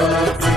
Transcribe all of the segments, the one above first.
Thank you.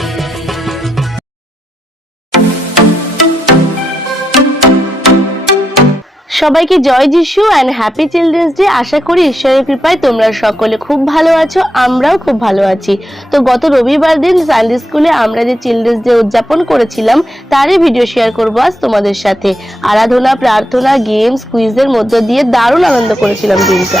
সবাইকে জয় যিশু অ্যান্ড হ্যাপি চিলড্রেন্স ডে আশা করি ঈশ্বরের কৃপায় তোমরা সকলে খুব ভালো আছো, আমরাও খুব ভালো আছি। তো গত রবিবার দিন সানডে স্কুলে আমরা যে চিলড্রেন্স ডে উদযাপন করেছিলাম, তারই ভিডিও শেয়ার করব আজ তোমাদের সাথে। আরাধনা, প্রার্থনা গেমস কুইজের মধ্য দিয়ে দারুণ আনন্দ করেছিলাম দিনটা।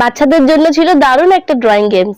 বাচ্চাদের জন্য ছিল দারুণ একটা ড্রয়িং গেম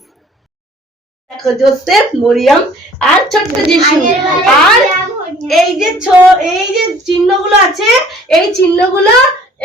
দেখো, জোসেফ, মরিয়ম আর ছোট্ট যিশু। আর এই যে এই যে চিহ্নগুলো আছে, এই চিহ্নগুলো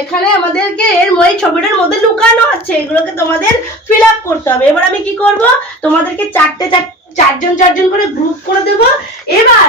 এখানে আমাদেরকে এর মই ছবিটার মধ্যে লুকানো আছে এগুলোকে তোমাদের ফিল আপ করতে হবে। এবার আমি কি করব? তোমাদেরকে চারটে চারজন চারজন করে গ্রুপ করে দেব। এবার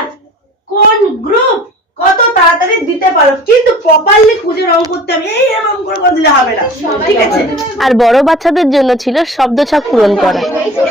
কোন গ্রুপ কত তাড়াতাড়ি দিতে পারো? কিন্তু প্রপারলি খুঁজে রং করতে হবে। এই এরকম করে করে দিলে হবে না। ঠিক আছে? আর বড় বাচ্চাদের জন্য ছিল শব্দছক পূরণ করা।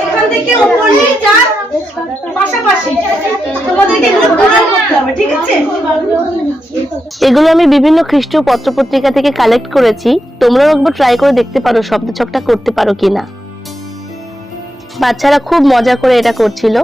এখান থেকে উপর নিয়ে তোমাদেরকে এগুলো আমি বিভিন্ন খ্রিস্টীয় পত্রপত্রিকা থেকে কালেক্ট করেছি। তোমরাও একবার ট্রাই করে দেখতে পারো শব্দছকটা করতে পারো কিনা। বাচ্চারা খুব মজা করে এটা করছিল।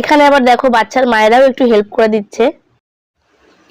এখানে আবার দেখো, বাচ্চার মায়েরাও একটু হেল্প করে দিচ্ছে।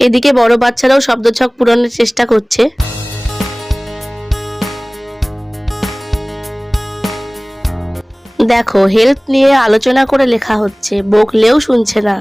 এদিকে বড় বাচ্চারাও শব্দছক পূরণের চেষ্টা করছে। দেখো হেলথ নিয়ে আলোচনা করে লেখা হচ্ছে, বকলেও শুনছে না।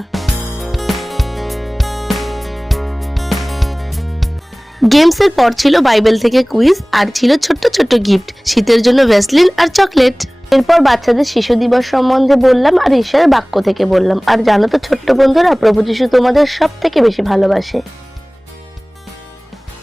গেমসের পর ছিল বাইবেল থেকে কুইজ, আর ছিল ছোট্ট ছোট্ট গিফট, শীতের জন্য ভ্যাসলিন আর চকলেট। এরপর বাচ্চাদের শিশু দিবস সম্বন্ধে বললাম, আর ঈশ্বরের বাক্য থেকে বললাম। আর জানো তো, ছোট্ট বন্ধুরা, প্রভু যিশু তোমাদের সব থেকে বেশি ভালোবাসে।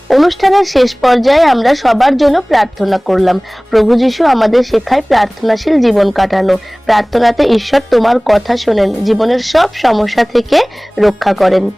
অনুষ্ঠানের শেষ পর্যায়ে আমরা সবার জন্য প্রার্থনা করলাম। প্রভু যিশু আমাদের শেখায় প্রার্থনাশীল জীবন কাটানো। প্রার্থনাতে ঈশ্বর তোমার কথা শোনেন, জীবনের সব সমস্যা থেকে রক্ষা করেন।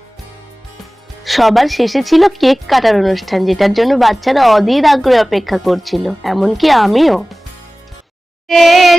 সবার শেষে ছিল কেক কাটার অনুষ্ঠান, যেটার জন্য বাচ্চারা অধীর আগ্রহে অপেক্ষা করছিল। এমনকি আমিও।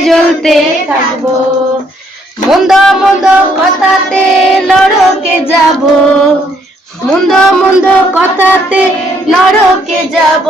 জ্বলতে থাকব, মন্দ মন্দ কথাতে নরকে যাব। মন্দ মন্দ কথাতে নরকে যাব।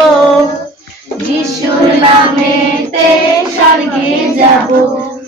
যিশুর নামেতে স্বর্গে যাব।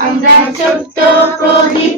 আমরা ছোট্ট প্রদীপ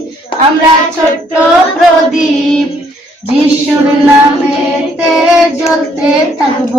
আমরা ছোট্ট প্রদীপ। যিশুর নামেতে জ্বলতে থাকব।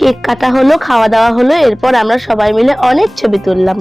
কেক কাটা হলো খাওয়া দাওয়া হলো এরপর আমরা সবাই মিলে অনেক ছবি তুললাম।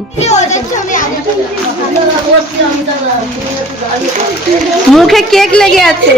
মুখে কেক লেগে আছে।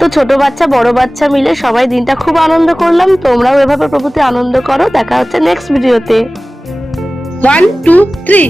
তো ছোট বাচ্চা বড় বাচ্চা মিলে সবাই দিনটা খুব আনন্দ করলাম। তোমরাও এভাবে প্রভুতে আনন্দ করো। দেখা হচ্ছে নেক্সট ভিডিওতে ওয়ান টু থ্রি